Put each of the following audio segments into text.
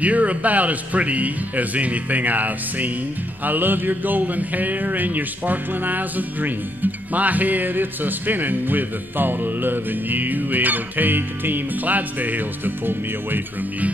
You're about as pretty as anything I've seen. I love your golden hair and your sparkling eyes of green. My head, it's a spinning with the thought of loving you. It'll take a team of Clydesdales to pull me away from you.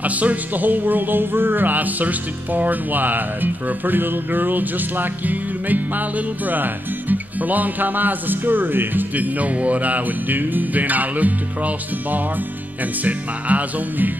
I searched the whole world over, I searched it far and wide for a pretty little girl just like you to make my little bride. For a long time I was discouraged, didn't know what I would do. Then I looked across the bar and set my eyes on you.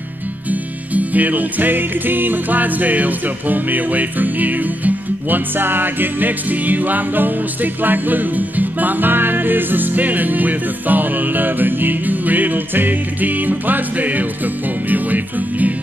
It'll take a team of Clydesdales to pull me away from you. Once I get next to you, I'm gonna stick like glue. My mind is a spinning with the thought of loving you. It'll take a team of Clydesdales to pull me away from you.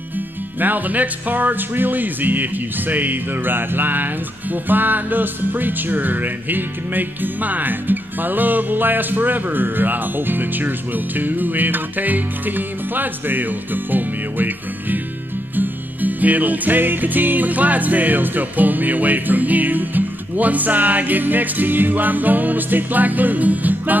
Now the next part's real easy if you say the right lines. We'll find us a preacher and he can make you mine. My love will last forever. I hope that yours will too. It'll take a team of Clydesdales to pull me away from you. It'll take a team of Clydesdales to pull me away from you. Once I get next to you, I'm gonna stick like glue. My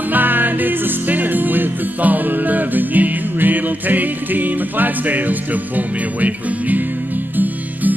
mind is a spinning with the thought of loving you. It'll take a team of Clydesdales to pull me away from you.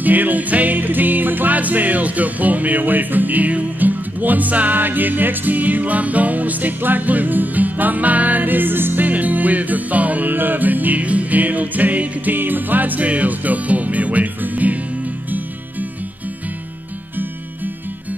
It'll take a team of Clydesdales to pull me away from you. Once I get next to you, I'm gonna stick like glue. My mind is a spinning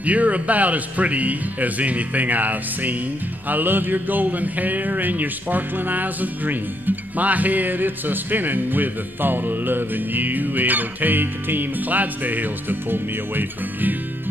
You're about as pretty as anything I've seen. I love your golden hair and your sparkling eyes of green. My head, it's a spinning with the thought of loving you. It'll take a team of Clydesdales to pull me away from you.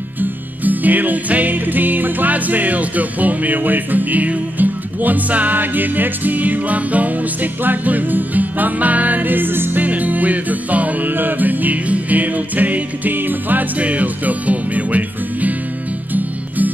It'll take a team of Clydesdales to pull me away from you. Once I get next to you, I'm gonna stick like glue. My mind is a spinning with the thought of loving you. It'll take a team of Clydesdales to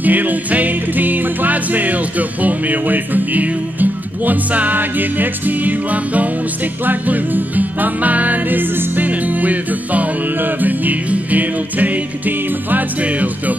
It'll take a team of Clydesdales to pull me away from you. Once I get next to you, I'm gonna stick like glue. My mind is a spinning with the thought of loving you. It'll take a team of Clydesdales to